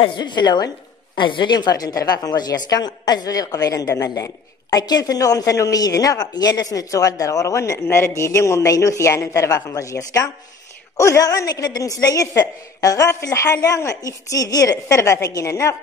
الزول في اللون الزول ينفرج في الله كان الزول القبيلة ندملان أكن ثنو غم ثنو ميدنا يالس نتسوغال در غروان مرد يلي ومينوث يعني في الله كان. وذا غنك ند نسلايث غاف الحالة يتيذير ثربع ثقين النار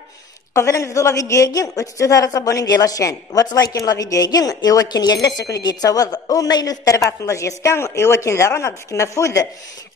قبل نبدو لا فيديو يجين وتتثار تابونين ديال لاشين وتلايكين لا فيديو يجين يوكن يلا سكون دي تصوض وما ينوث تربع الله جيسكا يوكن ذا غنض كما فوذ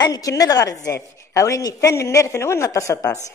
أن كمل غير الزاف هاوليني ثن ميرثن ونا تصطاس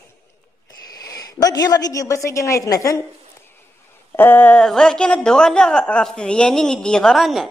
دونك هي لا فيديو بس كي مثلا. بغير كان الدوالة غاف تذيانين يدي يضران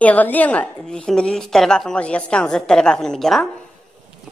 يظلي ذي ثمليل تربعة مجيس كان زاد تربعة المقرا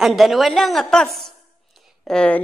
عندنا ولا طاس.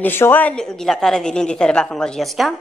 لشغال إلى قرا ذي لين دي تربعة مجيس كان.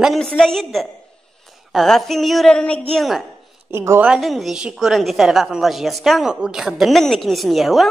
من مسلايد غافي ميورر نقين يقوغالن ذي شكورن دي تربعة مجيس كان. ويخدم منك نسن يهوى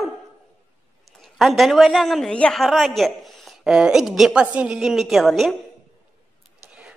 عندنا ولا مذيا حراق. اك ديباسين لي ميتي ظلي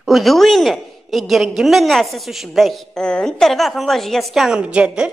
وذوين يقرق من أساس وشباك. آه أنت ربعت الله جياس كان مجدر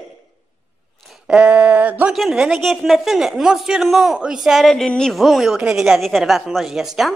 آه دونك مثلا قايت مثلا نون سيرمون ويسارى لو نيفو يوكنا ذي لهذي ربعت الله جياس كان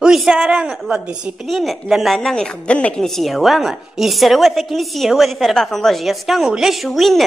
ويسارى لا ديسيبلين لما أنا يخدم كنيسي هو يسروى كنيسي هو ذي ربعت الله جياس كان ولا شوين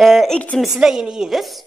آه اكتمسلاين يدس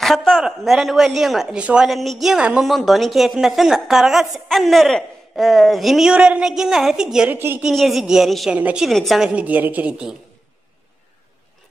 خطر مرا نولي لشوالا ميجي مومون دوني كيتمثل قرغات أمر آه ذي ميورر ناكي هاتي ديالو كريتين يزيد ديالي شان ماشي ذي نتا غيثني ديالو كريتين.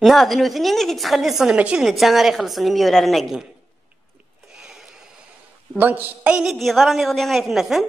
ناض نوثني غي تخلصني ماشي ذي نتا غير يخلصني ميورر ناكي دونك أين دي ضراني ظلي غيتمثل؟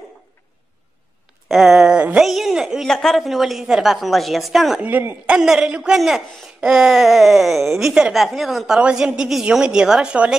آه ذين إلا قرأت نولي ثربعة الله جياس كان الأمر لو كان آه ذي ثربعة نظن طروازيام ديفيزيون دي ضرا شغل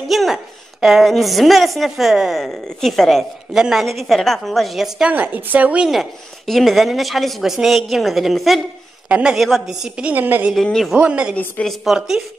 آه نزمر سنا في ثفرات لما أنا ذي ثربعة الله جياس كان يتساوين يمذننا شحال يسقوسنا يجي ذي المثل. أما ذي لا ديسيبلين أما ذي النيفو أما ذي ليسبري سبورتيف.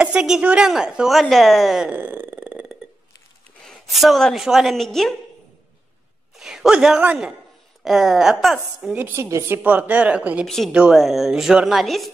الساقي ثورا ثوغال تصوض لشغال ميجي وذا غانا اطاس اللي بسيدو سيبورتور اكو اللي بسيدو جورناليست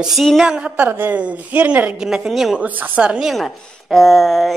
سينا خاطر ثيرنا رقمتني وسخسرني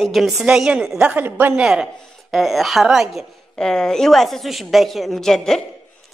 يقمسلاين داخل بنار حراق ايوا اساسو شباك مجدر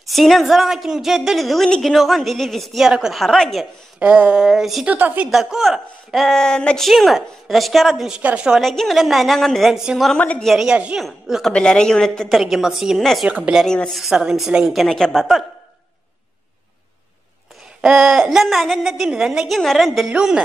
سينا نزرا كي مجدل ذويني كنوغان دي لي فيستيار كود حراق. أه سي تو طافي داكور. أه ماشي ذا شكرا نشكر شغلاكي لما أنا غمذان سي نورمال ديال رياجي ويقبل ريون ترقم سي ماس ويقبل ريون تسخسر ذي مسلاين كان كبطل أه لما أنا ندي مذنكي غران اللوم.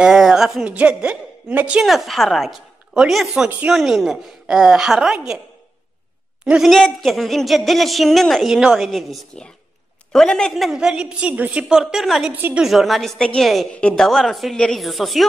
أه غاف مجدل ماشي غاف حراك اوليو سونكسيونين أه حراك نوثنياد كثن ذي مجدل شيمين ينوض لي فيستيار ولا ما يتمثل في لي بسيدو سيبورتورنا لي بسيدو جورناليست كي يدور سور لي ريزو سوسيو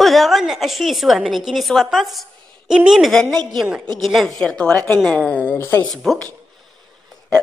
وذا غن اشي يسواه من كيني سواطاس إمي مذنا كي لأن في طورقين الفيسبوك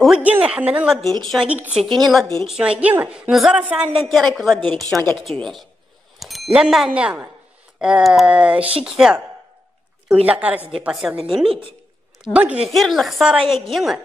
وكي يحملن لا ديريكسيون كي تسيتيني لا ديريكسيون كي نزرا ساعة لانتيري لا ديريكسيون اكتويل لما أنا آه شكثا وإلا قرات ديباسير لي ليميت دونك دير الخسارة ياكي.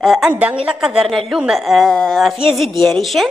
عندها إلا قدرنا اللوم غاف يزيد دياليشان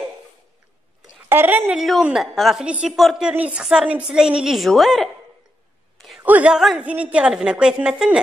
الرن اللوم غاف لي سيبورتور ني خسرني مسلايني لي جوار. وذا غان ثين انت غلفنا كويس مثلا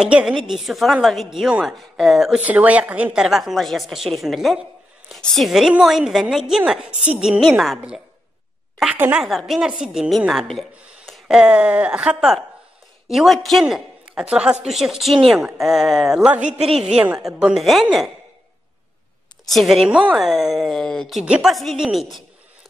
اكاذني دي سوفغان لا فيديو اسلوا قديم تربع في الله جاسك شريف ملال. سي فريمون امذا كي سي دي مينابل. احكي مع ضربي غير سي دي مينابل. خطر. يوكن تروح ستوشي تشيني آه لا في بريفي بومذان سي فريمون آه تي ديباس لي ليميت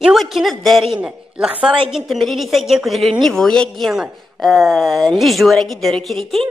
ايوا كنا الدارين الخساره ياكي تمريلي ثاكي كود لو نيفو ياكي آه لي جورا دارو كريتين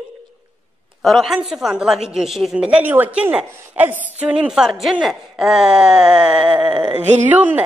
روح نشوف عند لا فيديو شريف ملال ايوا كان هاد ستوني مفرجن آه ذي اللوم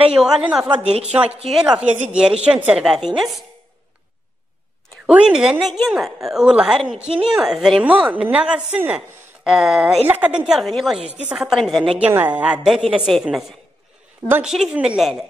راه يغالن في لا ديريكسيون اكتويل في يزيد ديالي شان تربعثينس ويمذا كي والله كيني فريمون منا غاسن آه إلا قد أنت رفني لا جوستيس خاطر مذا كي عدات إلى سيت مثلا. دونك شريف ملال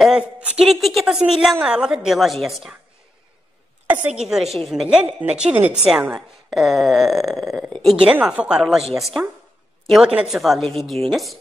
آه تكريتي كي تسمي لا لا تدي لا جياسكا اساكي ثورا شريف ملال ماشي ذ نتسا آه إجلان فقراء لا جياسكا إوا كانت تشوف لي فيديو ينس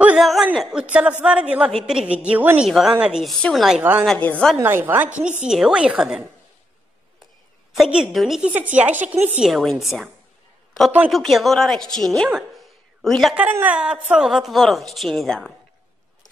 وذا غن وتلا صدار دي لافي بريفي ديوان يبغى غادي يسو نا يبغى غادي يزال نا يبغى كنيس يهوى يخدم. ثقي الدونيتي ستيعيش كنيس يهوى ينسى طون كو كيضور راك تشيني وإلا قرا تصوض تضور كتشيني ذا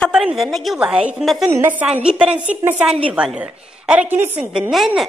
خاطر مثلا كي والله هاي مثلا مسعى لي برانسيب مسعى لي فالور راه كنيس ندنان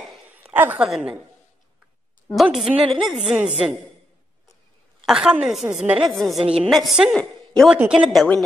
هاد خدمن دونك زمرنا تزنزن اخا من سن زمرنا تزنزن يما تسن يوا كان داوين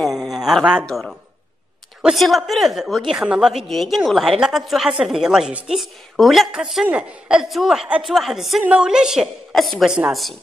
أربعة دورو وسي لا بروف وكي خمم لا فيديو يجي والله لا قد تحاسب لا جوستيس ولا قسن توح توحد السن ما ولاش اسكواس ناسي.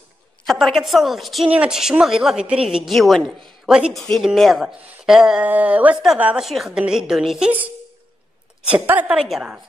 خاطر كتصوت كتشيني غتشمض لا في بريفي كيون وهادي تفيلميض أه واستفاد شو يخدم ذي دونيتيس سي طري طري كراف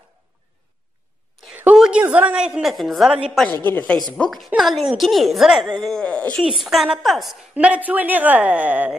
وكي نزرا غاية مثلا نزرا لي باج كي الفيسبوك نغلي يمكن زرا آه، شو يسفقان طاس مرة توالي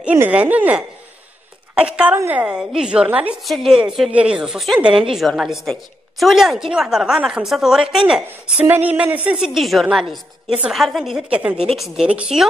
امذانا أكثر لي جورناليست سو لي ريزو سوسيو دارين لي جورناليستك تولي يمكن واحد ربعنا خمسة ورقين سماني ما ننسى نسيت دي جورناليست. يصبح عارفين دي تتكتن ديريكس ديريكسيون.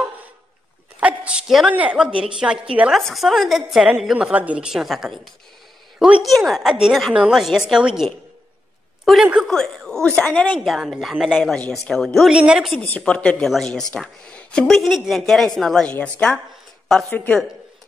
هاد التشكيرون لا ديريكسيون اكتيوال غتخسرون تسران اللومة في لا ديريكسيون تقديم ويكي ادينا الحمد لله جياسكا ويكي. ولا مكوك وسعنا راه نقرا من الحمله لا جياسكا ولينا راك سيدي سيبورتور ديال لا جياسكا ثبيتني دي لانتيريسنا لا جياسكا باسكو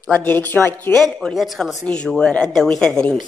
لا ديريكسيون اكتويل وليا تخلص لي جوار اداوي تدريمت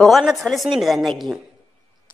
وغانا تخلصني مذا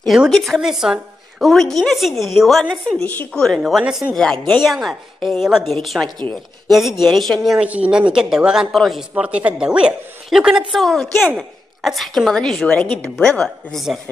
اذا وقيت تخلصون وكينا سيدي وأنا سندي شكورن وأنا سندي عكايا لا ديريكسيون اكتويل يا زيد ديريكسيون اللي كينا ني كداوي غان بروجي سبورتيف الداوي لو كانت تصور كان أتحكم لي جوار قد بويض بزاف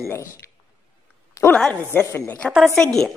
ولا عارف بزاف الليل خاطر ساقي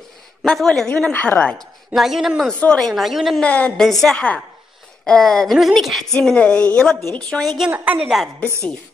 ما ثوالي عيونا محراق نعيونا منصوري نعيونا بن ساحة آه حتى من يلا ديريكسيون يجي أنا لعب بالسيف.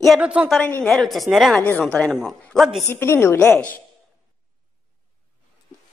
يا رو تونطريني نهار وتسنا راه لي زونطرينمون لا ديسيبلين ولاش.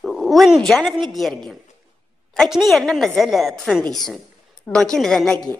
وين جانتني ديركم اكني يرنا مازال طفن ديسن دونك مذناكي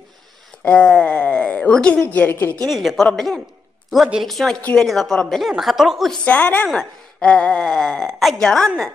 أه وقيت ندير كريتيني لي بروبليم لا ديريكسيون اكتوالي ذا بروبليم خاطر اسارا أه اجرام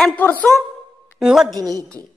ان بورسون لا دينيتي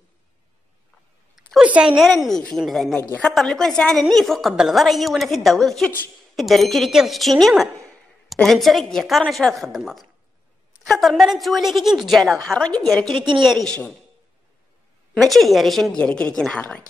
وساين راني في مثلا خاطر لو كان ساعة النيف وقبل ضري وأنا في الداوي كيتش يدير كريتي كيتشيني إذا أنت راك دي قارنا شحال تخدم خاطر مالا نتولي كي كنت على حراك ديال كريتين يا ريشين. ماشي ديال ريشين ديال كريتين حراك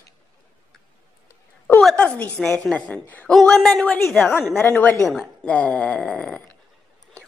هو طرز دي سنايات مثلا. هو ما نولي ذا غن مرا نولي آه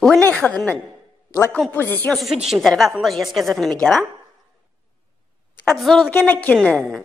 وأنا يخدمن لا كومبوزيسيون شو ديش متربع الله جياس كازات المقرا اتزرد كان كن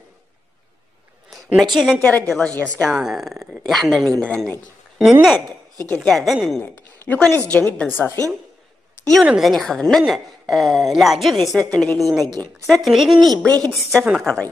ماشي لانت ردي الله جياس كان يحملني مثلا نناد في كلتا هذا نناد. لو كان يسجاني بن صافي يونا مذاني خدمن آه لا ذي سنة تمريلين نجي سنة تمريلين يبغي كي ستة نقضي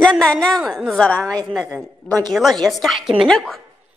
لما أنا نظر عايث مثلا دونك يلا جي حكمناك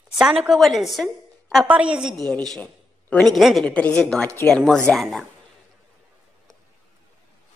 سأنك اول نسن أبار يزيد ديالي شي. وني كلاند لو بريزيدون اكتويالمون زعما.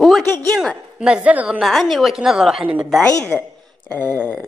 هو كي مازال ضمعني وكنا نروح من بعيد.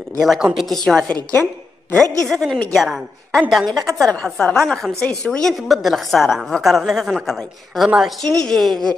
ديال لا كومبيتيسيون افريكان ذاك زات ميكاران عندها إلا قد تربح الصربانة خمسة يسويا تبدل الخسارة. فقرا ثلاثة نقضي ضما كشيني دي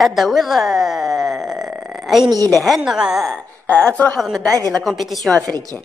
الدويض أين يلهان تروح من بعيد لا كومبيتيسيون افريكان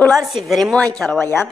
ولا سي فريمون انكرويابل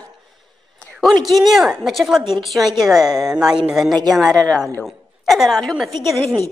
ونكيني ما تشوف لا ديريكسيون هكا نايم ذا كاع راه رالو هذا رالو ما في قد نثني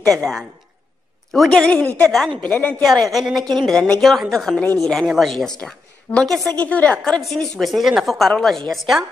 يتبعن وقادرين يتبعن بلا لا أنت راهي غير أنا كاين مثلا كي روح ندخل خمنين يلهاني لا جياسكا دونك ساكي ثورا قريب سيني سكوسني لنا فوق لا جياسكا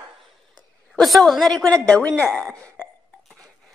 وصوضنا يكون الداوين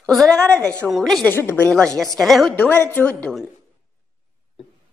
وزري غير هذا شو ولاش دا شو دبوني لا جياسكا ذا هدو هذا تهدون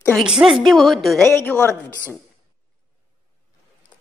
فيكسنا زدي وهدو ذا ياكي غورد فيكسن.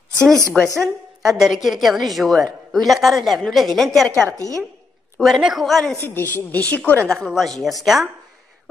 سيني سكواسن هذا ريكيرتي لي الجوار وإلا قرر لعبن ولا ذي لانتير كارتي ورناك وغال نسيد دي شي كورن داخل لا جياسكا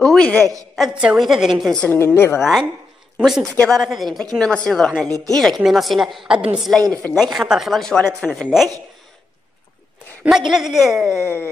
وذاك هاد تساوي تدريم تنسل من ميفغان موس نتفكي دارا تدريم كيما ناسين روحنا لي تيجا كيما ناسين هاد مسلاين فلاك خاطر خلال شوالة طفن فلاك. ما قلا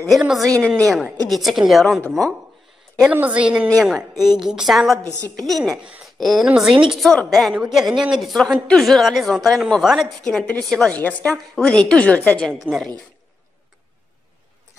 ذي المزيين النية يدي تسكن لي روندمون. المزيين النية يكسعان لا ديسيبلين. المزيين يكتوربان وكاد ني غادي تروحون توجور غا لي زونطرين مو فغانا تفكينا بلوسي لا جياسكا وذي توجور تاجن الريف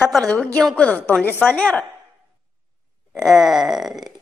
خاطر ذوكي ونكون طون لي صالير.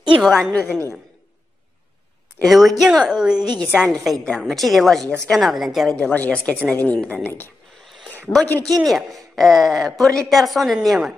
يبغى النوذني ذوكي ذيك يسعان الفايدة. ماشي دي لاجياس كان هذا الانتيري دي لاجياس كيتناديني مثلا دونك نكيني بور لي بيرسون ني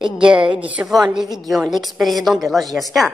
يدي سوفون لي فيديو ليكس بريزيدون دي لاجياس كان.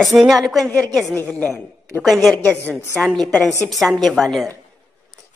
اسنينا لو كان ذير كازني في اللام لو كان ذير كازن سام لي برانسيب سام لي فالور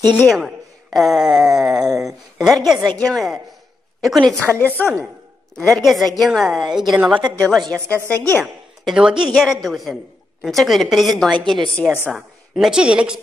تيلي ذر كازا يكون يتخلصون ذر كازا يقلنا لا تدي لاجياس كاساكي ذواكي غير الدوثم أنت كو البريزيدون هيكي لو السياسة. ماشي ديال إكس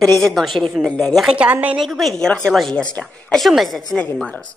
بريزيدون شريف ملال يا أخي كعما ينايكو كويدي روح لاجي ياسكا أشو مازال تنادي مارس؟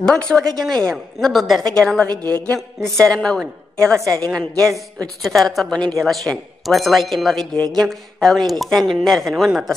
دونك سوا كاكي نبض دار تاكا لا فيديو ياكي نسارا ماون. إذا سادي مجاز وتتو ثارة تابوني بدي لاشين واتلايكي لا فيديو ياكي أونيني ثان مارثن ونطا